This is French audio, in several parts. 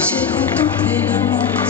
J'ai contemplé le monde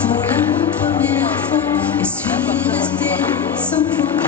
pour la première fois et suis resté sans point.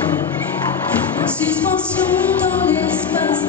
En suspension dans l'espace,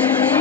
Amen.